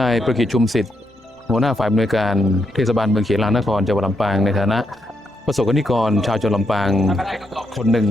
นายประกิตชุมสิทธิ์หัวหน้าฝ่ายบริการเทศบาลเมืองเขลางนครจังหวัดลำปางในฐานะ ประสบกนิกรชาวจังหวัดลำปางคนหนึ่ง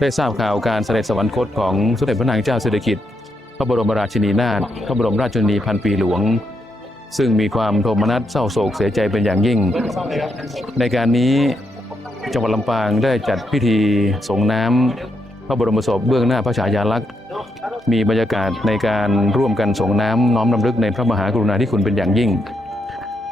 ได้ทราบข่าวการเสด็จสวรรคตของสมเด็จพระนางเจ้าสิริกิติ์พระบรมราชินีนาถพระบรมราชชนนีพันปีหลวง ซึ่งมีความโทมนัสเศร้าโศกเสียใจเป็นอย่างยิ่ง ในการนี้จังหวัดลำปางได้จัดพิธีส่งน้ำพระบรมศพเบื้องหน้าพระฉายาลักษณ์ มีบรรยากาศในการร่วมกันส่งน้ำน้อมรำลึกในพระมหากรุณาธิคุณเป็นอย่างยิ่ง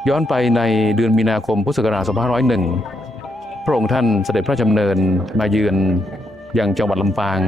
ย้อนไปในเดือนมีนาคมพุทธศักราช2501 พระองค์ท่านเสด็จพระราชำเนินมาเยือนยังจังหวัดลำปาง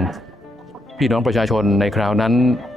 พี่น้องประชาชนในคราวนั้น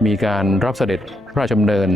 มีการรับเสด็จพระราชดำเนิน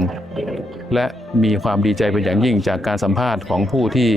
และมีความดีใจเป็นอย่างยิ่งจากการสัมภาษณ์ของผู้ที่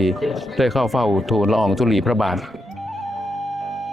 ได้เข้าเฝ้าทูลละอองธุลีพระบาท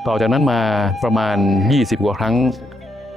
ต่อจากนั้นมาประมาณ 20 กว่าครั้ง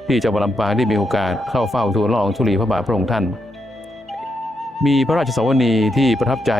ที่จังหวัดลำปางได้มีโอกาสเข้าเฝ้าทูลละอองธุลีพระบาทพระองค์ท่าน มีพระราชสวนีที่ประทับใจ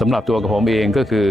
สำหรับตัวกับผมเองก็คือ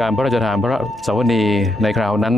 การพระราชทานพระสวนีในคราวนั้น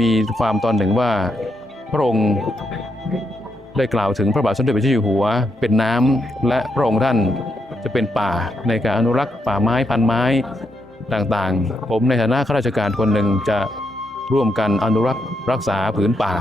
มีความตอนหนึ่งว่าพระองค์ได้กล่าวถึงพระบาทสมเด็จพระเจ้าอยู่หัว เป็นน้ำและพระองค์ท่านจะเป็นป่าในการอนุรักษ์ป่าไม้พันไม้ต่างๆ ผมในฐานะข้าราชการคนหนึ่งจะ ร่วมกันอนุรักษ์รักษาผืนป่า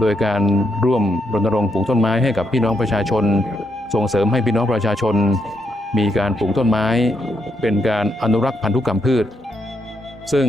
โดยการร่วมรณรงค์ปลูกต้นไม้ให้กับพี่น้องประชาชน ส่งเสริมให้พี่น้องประชาชน มีการปลูกต้นไม้ เป็นการอนุรักษ์พันธุกรรมพืช ซึ่ง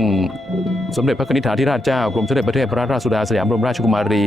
สมเด็จพระนิธิฐาธิราชเจ้ากรมสมเด็จพระเทพรัตนราชสุดาสยามบรมราชกุมารี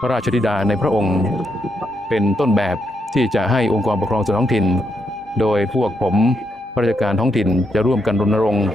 พระราชธิดาในพระองค์เป็นต้นแบบที่จะให้องค์กรปกครองส่วนท้องถิ่น โดยพวกผมข้าราชการท้องถิ่นจะร่วมกันรณรงค์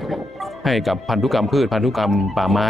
ให้กับพันธุกรรมพืช พันธุกรรมป่าไม้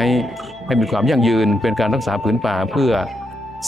ให้มีความยั่งยืน เป็นการรักษาผืนป่าเพื่อ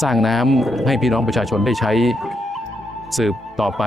สร้างน้ำให้พี่น้องประชาชนได้ใช้สืบต่อไป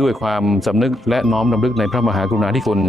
ด้วยความสำนึกและน้อมรำลึกในพระมหากรุณาธิคุณ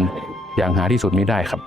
อย่างหาที่สุดมิได้ครับ